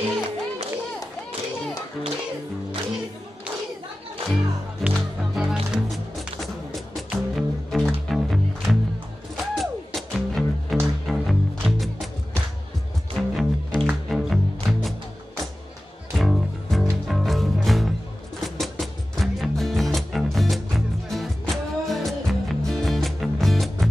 Yeah.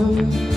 come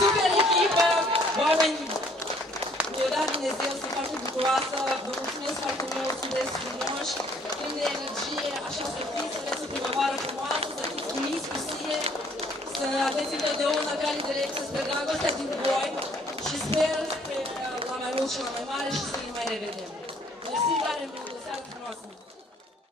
super echipă, oameni, mi-a dat Dumnezeu să facă bucuroasă, vă mulțumesc foarte mult, sunteți frumoși, plini de energie, așa să fiți, să aveți o primăvară frumoasă, să fiți uniți cu sine, să aveți întotdeauna care direcție spre dragostea din voi și sper spre la mai mult și la mai mare și să